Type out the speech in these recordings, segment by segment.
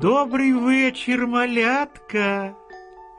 Добрий вечір, малятка,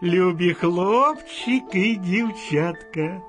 любі хлопчики й дівчатка.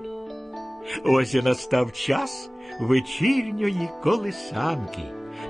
Ось і настав час вечірньої колисанки.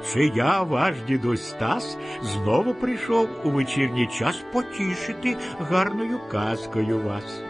Це я, ваш дідусь Стас, знову прийшов у вечірній час потішити гарною казкою вас.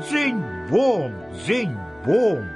Дзень бом, дзень бом.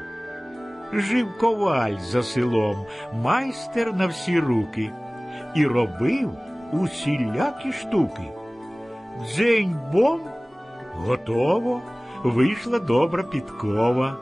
Жив коваль за селом, майстер на всі руки, і робив усілякі штуки. Дзень бом готово, вийшла добра підкова.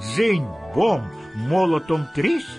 Дзень бом молотом трісь,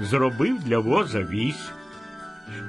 зробив для воза вісь.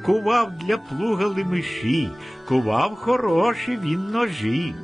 Кував для плуга лемеші, кував хороші він ножі.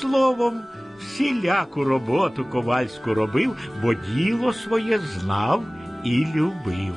Словом, всіляку роботу ковальську робив, бо діло своє знав і любив.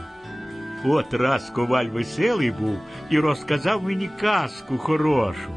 От раз коваль веселий був і розказав мені казку хорошу.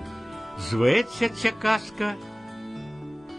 Зветься ця казка.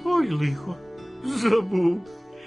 Ой, лихо, забув.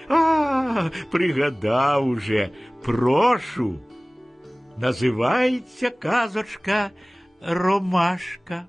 А, пригадав уже, прошу. Називається казочка Ромашка.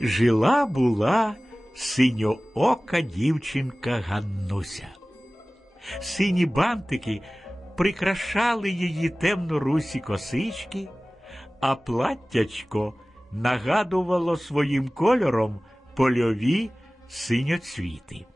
Жила була синьоока дівчинка Ганнуся. Сині бантики прикрашали її темно-русі косички, а платтячко нагадувало своїм кольором польові синьоцвіти.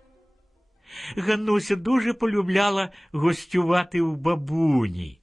Ганнуся дуже полюбляла гостювати у бабуні.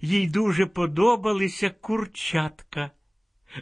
Їй дуже подобалися курчатка.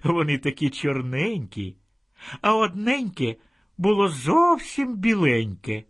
Вони такі чорненькі, а одненьке було зовсім біленьке.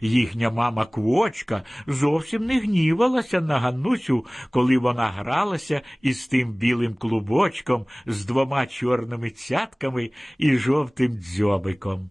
Їхня мама квочка зовсім не гнівалася на Ганнусю, коли вона гралася із тим білим клубочком з двома чорними цятками і жовтим дзьобиком.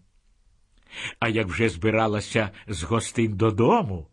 А як вже збиралася з гостин додому,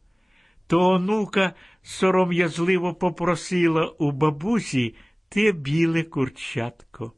то онука сором'язливо попросила у бабусі те біле курчатко.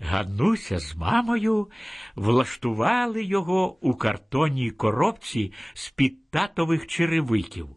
Ганнуся з мамою влаштували його у картонній коробці з-під татових черевиків,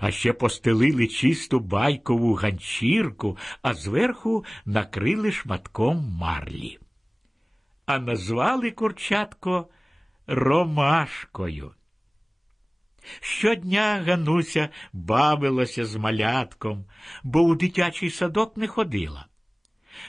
а ще постелили чисту байкову ганчірку, а зверху накрили шматком марлі. А назвали курчатко Ромашкою. Щодня Гануся бавилася з малятком, бо у дитячий садок не ходила.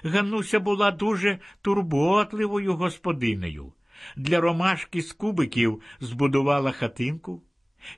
Ганнуся була дуже турботливою господинею. Для ромашки з кубиків збудувала хатинку,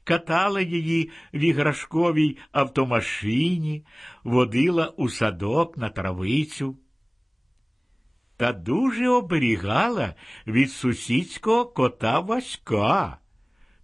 катала її в іграшковій автомашині, водила у садок на травицю. Та дуже оберігала від сусідського кота Васька.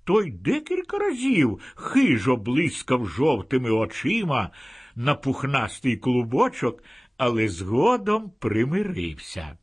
Той декілька разів хижо блискав жовтими очима на пухнастий клубочок але згодом примирився.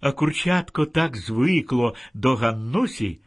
А курчатко так звикло до Ганнусі,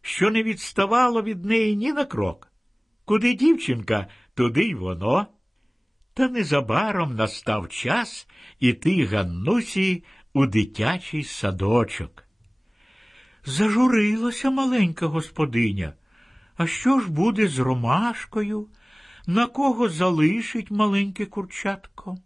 що не відставало від неї ні на крок. Куди дівчинка, туди й воно. Та незабаром настав час іти Ганнусі у дитячий садочок. Зажурилася маленька господиня. А що ж буде з ромашкою? На кого залишить маленьке курчатко?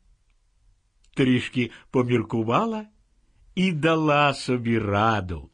Трішки поміркувала і дала собі раду.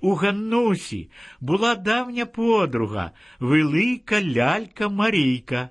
У Ганнусі була давня подруга, велика лялька Марійка.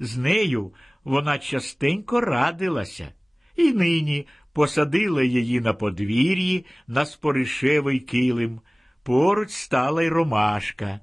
З нею вона частенько радилася, і нині посадила її на подвір'ї на споришевий килим. Поруч стала й ромашка.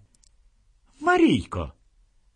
Марійко,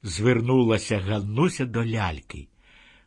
звернулася Ганнуся до ляльки.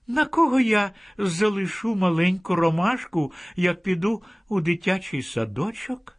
На кого я залишу маленьку ромашку, як піду у дитячий садочок?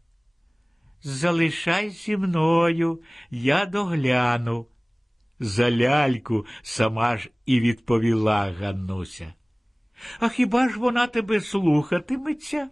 Залишай зі мною, я догляну. За ляльку сама ж і відповіла Ганнуся. А хіба ж вона тебе слухатиметься?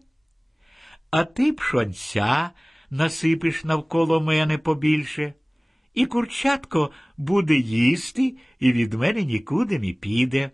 А ти пшонця насипиш навколо мене побільше, і курчатко буде їсти і від мене нікуди не піде.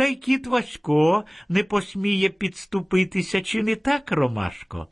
Та й кіт Васько не посміє підступитися, чи не так, Ромашко?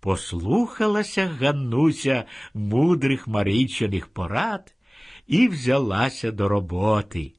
Послухалася Ганнуся мудрих Марійчиних порад і взялася до роботи.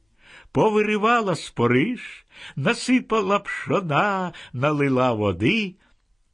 Повиривала спориш, насипала пшона, налила води,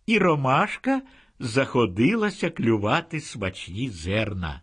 і ромашка заходилася клювати смачні зерна.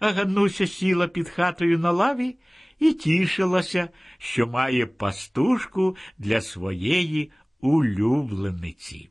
А Ганнуся сіла під хатою на лаві і тішилася, що має пастушку для своєї улюблениці.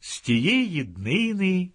З тієї днини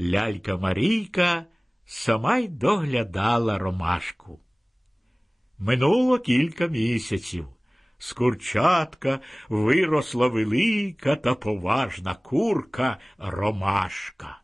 лялька Марійка сама й доглядала ромашку. Минуло кілька місяців. З курчатка виросла велика та поважна курка Ромашка.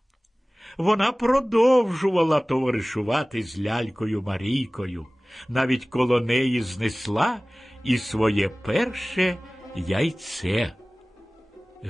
Вона продовжувала товаришувати з лялькою Марійкою, навіть коло неї знесла і своє перше яйце.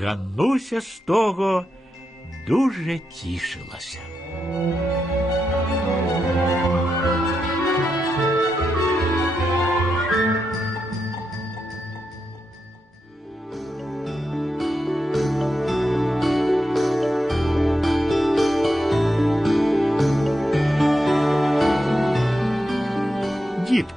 Ганнуся з того дуже тішилася.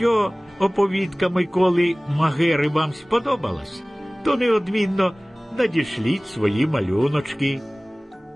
Якщо оповідка Миколи Магери вам сподобалась, то неодмінно надішліть свої малюночки,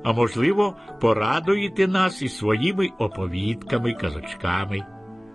а можливо, порадуєте нас і своїми оповідками, казочками.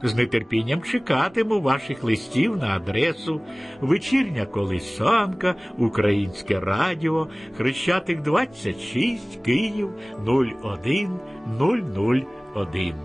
З нетерпінням чекатиму ваших листів на адресу Вечірня Колисанка, Українське Радіо, Хрещатик 26, Київ 01001.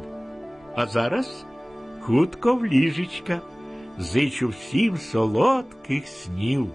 А зараз хутко в ліжечка. Зичу всім солодких снів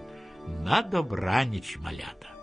на добраніч малята.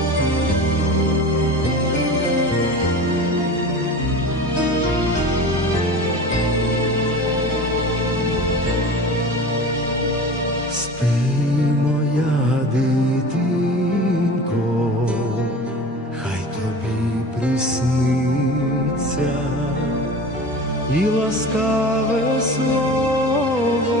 Ласкаве слово,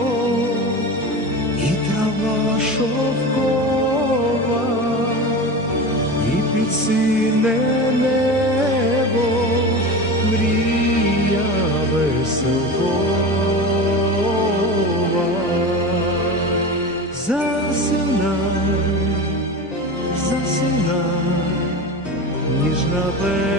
і трава шовкова, і під сине небо мрія веселкова. Засинай, засинай, ніжна пелюстинко,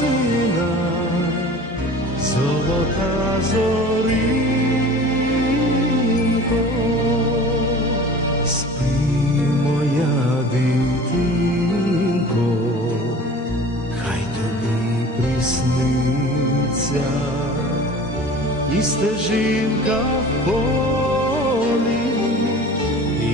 засинай, золота зоринко, спи, моя дитинко, хай тобі присниться. І стежинка в полі,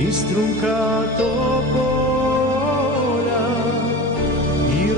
і струмка тополя, і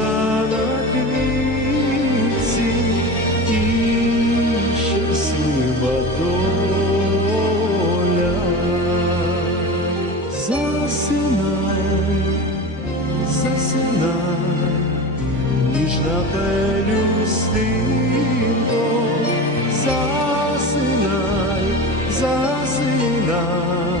засинай, засинай,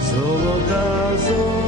золота зоря.